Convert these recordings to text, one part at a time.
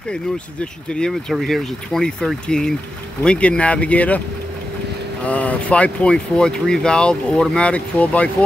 Okay, newest addition to the inventory here is a 2013 Lincoln Navigator. Uh, 5.4 3 valve automatic 4x4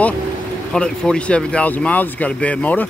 147,000 miles it's got a bad motor.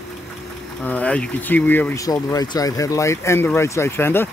Uh, as you can see we already sold the right side headlight and the right side fender.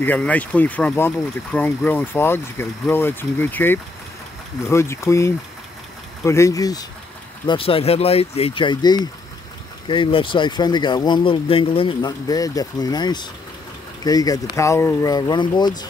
You got a nice clean front bumper with the chrome grill and fogs you got a grill that's in good shape. The hood's clean hood hinges left side headlight the HID okay left side fender got one little dingle in it nothing bad definitely nice okay you got the power uh, running boards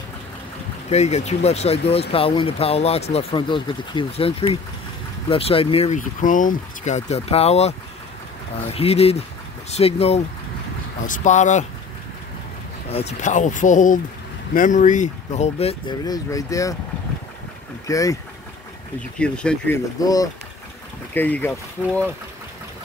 Okay, you got two left side doors, power window, power locks. Left front door's got the keyless entry. Left side mirror is the chrome. It's got uh, power, uh, heated, signal, uh, spotter. Uh, it's a power fold, memory, the whole bit. There it is, right there. Okay, there's your keyless entry in the door. Okay, you got four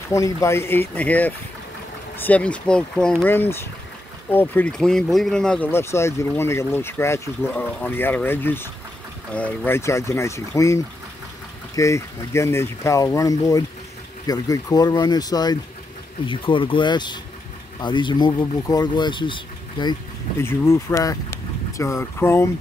20 by eight and a half, seven spoke chrome rims all pretty clean. Believe it or not, the left side's are the one that got a little scratches uh, on the outer edges. Uh, the right sides are nice and clean. Okay, again, there's your power running board. You got a good quarter on this side. There's your quarter glass. Uh, these are movable quarter glasses. Okay, there's your roof rack. It's uh, chrome,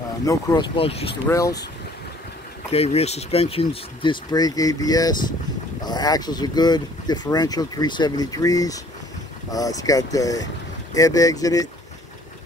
uh, no crossbars, just the rails. Okay, rear suspensions, disc brake, ABS. Uh, axles are good. Differential 373s. Uh, it's got airbags in it.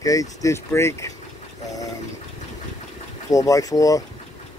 It's disc brake, um, 4x4.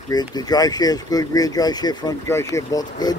Rear, the drive shaft's good, rear drive shaft, front drive shaft, both good.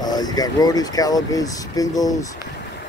Uh, you got rotors, calipers, spindles,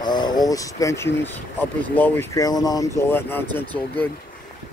uh, all the suspensions, uppers, lowers, trailing arms, all that nonsense, all good.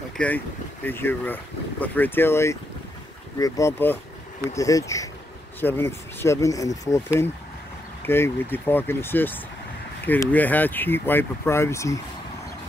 Okay, here's your uh, rear taillight, rear bumper with the hitch, seven, seven and the four pin. Okay, with the parking assist. Okay, the rear hatch sheet wiper privacy.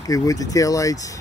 Okay, with the tail lights.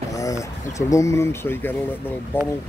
Uh, it's aluminum, so you got all that little bubble.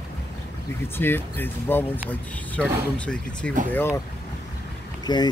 You can see it. There's bubbles, like circle them so you can see what they are. Okay.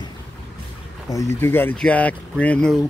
Uh, you do got a jack, brand new,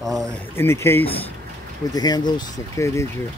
uh, in the case with the handles. Okay, there's your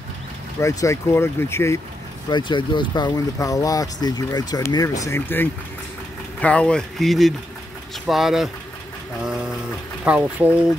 right side quarter, good shape. Right side doors, power window, power locks. There's your right side mirror, same thing. Power heated spotter, uh, power fold.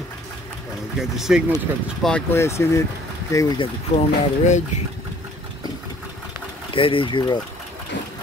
Uh, got the signals, got the spot glass in it. Okay, we got the chrome outer edge. Okay, there's your uh,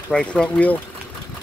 right front wheel.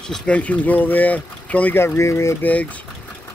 Suspension's all there. It's only got rear airbags.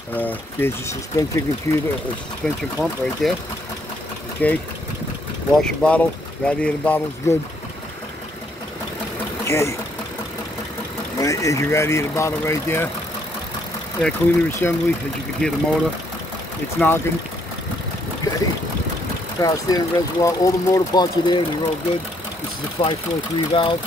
Uh, there's your suspension computer, uh, suspension pump right there. Okay, washer bottle, radiator bottle's good. Okay, right, there's your radiator bottle right there air cleaner assembly. As you can hear the motor, it's knocking. Okay, power steering reservoir. All the motor parts are there. They're all good. This is a 543 valve.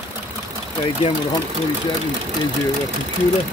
Okay, again with 147. There's your uh, computer.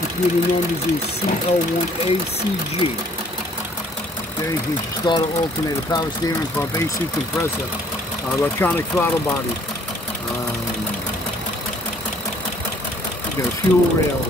Computer numbers is CL1ACG. Okay, here's your starter alternator, power steering pump, AC compressor, uh, electronic throttle body. Um, you got a fuel rail,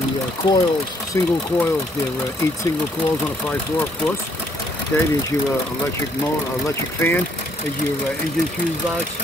the uh, coils, single coils. There are eight single coils on a 5.4, of course. Okay, there's your uh, electric motor, electric fan. There's your uh, engine fuse box.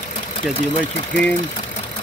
Got the electric fan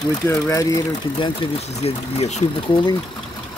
with the radiator condenser. This is the, the super cooling.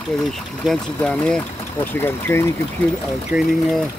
So there's condenser down there. Also got a training computer, uh, training, uh,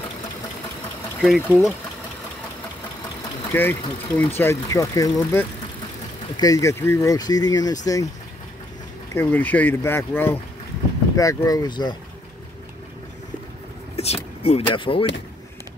training cooler. Okay, let's go inside the truck here a little bit. Okay, you got three row seating in this thing. Okay, we're going to show you the back row back row is a, uh, let's move that forward.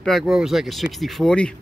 Back row is like a 60-40.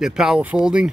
They're power folding.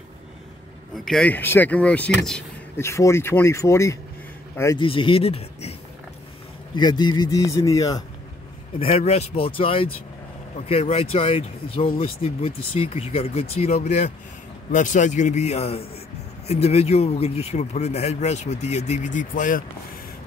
Okay, second row seats, it's 40, 20, 40. All right, these are heated. You got DVDs in the, uh, in the headrest, both sides. Okay, right side is all listed with the seat because you got a good seat over there. Left side's gonna be uh, individual. We're just gonna put in the headrest with the uh, DVD player.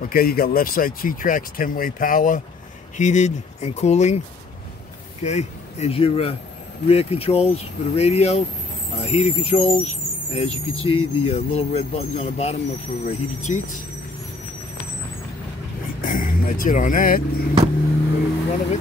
Okay, you got left side seat tracks, 10-way power, heated and cooling. Okay, is your uh, rear controls for the radio, uh, heated controls. As you can see, the uh, little red buttons on the bottom are for uh, heated seats. That's it on that. in front of it.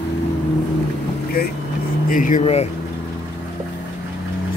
Okay, is your uh,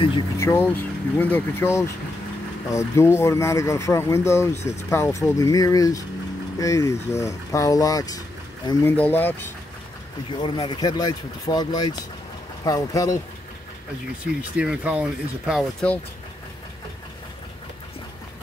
is your controls, your window controls. Uh, dual automatic on the front windows. It's power folding mirrors. Okay, these uh, power locks and window locks. There's your automatic headlights with the fog lights, power pedal. As you can see, the steering column is a power tilt.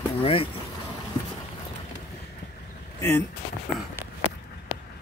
All right. And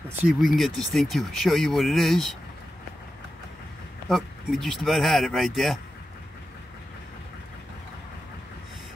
let's see if we can get this thing to show you what it is. Oh, we just about had it right there.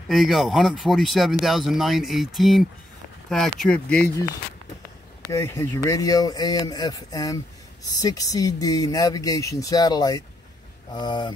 There you go, 147,918 tach trip gauges. Okay, here's your radio, AM, FM, 6 CD, navigation, satellite, uh,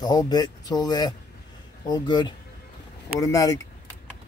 the whole bit, it's all there, all good. Automatic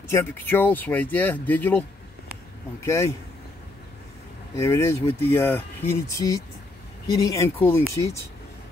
temperature controls right there, digital. Okay, there it is with the uh, heated seat, heating and cooling seats.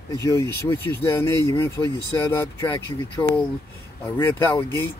There's your, your switches down there, your info, your setup, traction control, uh, rear power gate.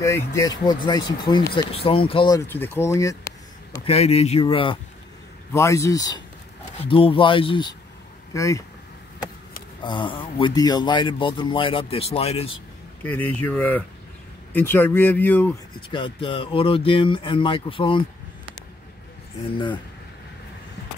Okay, dashboard's nice and clean. It's like a stone color, that's what they're calling it. Okay, there's your uh, visors, dual visors. Okay, uh, with the uh, lighted, both of them light up. They're sliders. Okay, there's your uh, inside rear view. It's got uh, auto dim and microphone. And uh,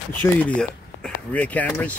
I'll show you the rear cameras.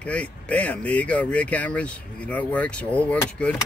Okay, bam, there you go, rear cameras. You know it works, all works good.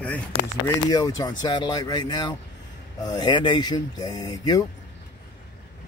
Okay, here's the radio, it's on satellite right now. Uh, Hair Nation, thank you.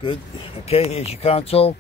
Good. Okay, here's your console.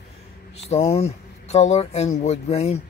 Stone color and wood grain.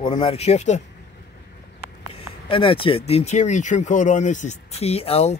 Automatic shifter. And that's it. The interior trim code on this is TL.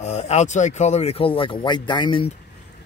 Uh, outside color, they call it like a white diamond.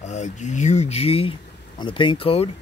Uh, UG on the paint code.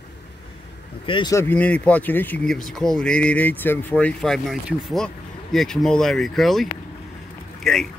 Okay, so if you need any parts of this, you can give us a call at 888-748-5924. The extra Moe Larry Curly. Okay,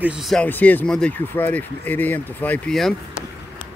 business hours here is Monday through Friday from 8 a.m. to 5 p.m.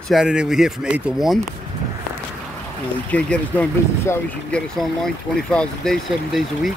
Saturday we're here from 8 to 1. Uh, you can't get us during business hours, you can get us online 24 hours a day, 7 days a week.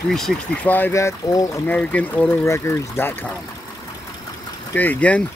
365 at allamericanautowreckers.com. Okay, again,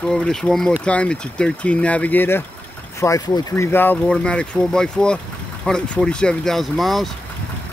go over this one more time. It's a 13 Navigator 543 valve automatic 4x4, 147,000 miles.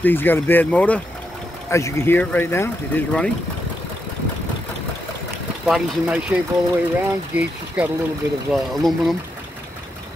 Thing's got a bad motor. As you can hear it right now, it is running. Body's in nice shape all the way around. Gates just got a little bit of uh, aluminum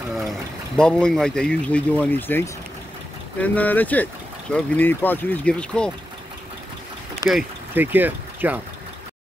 uh, bubbling like they usually do on these things. And uh, that's it. So if you need any parts of these, give us a call. Okay, take care. Ciao.